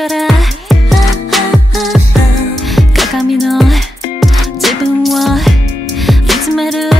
から。鏡の自分を見つめる。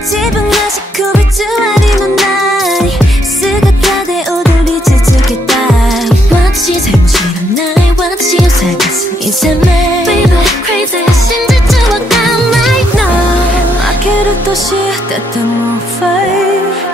自分らしく偽りのない。姿で踊り続けたい。私さえも知らない。私を探す。It's a man Baby crazy. 真実わかんない。の負けると知ってても Fight 逃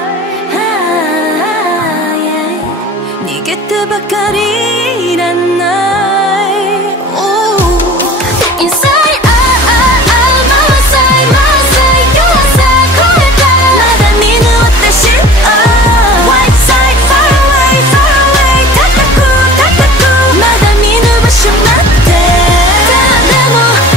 けてばかりいらない oh.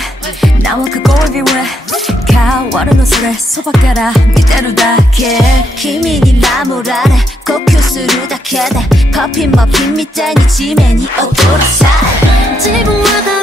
Go anywhere Now I could go everywhere 変わるのそれそばから見てるだけ君に守られ呼吸するだけでパピンマピンみたいに地面に踊らされ自分は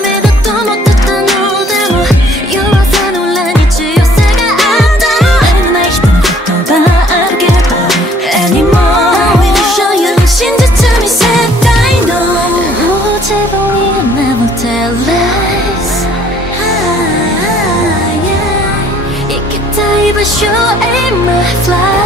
you ain't my fly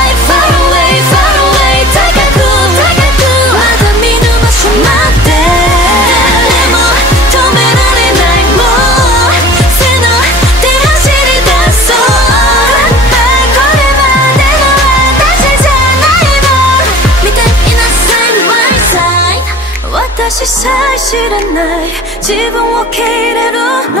しさえ知らない。自分を受け入れるの。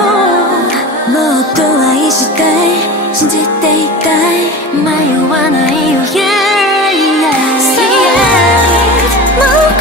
もっと愛したい。信じていたい。迷わないよ。Yeah, yeah, yeah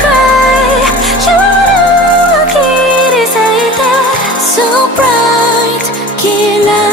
cry You're り裂いた So bright キラ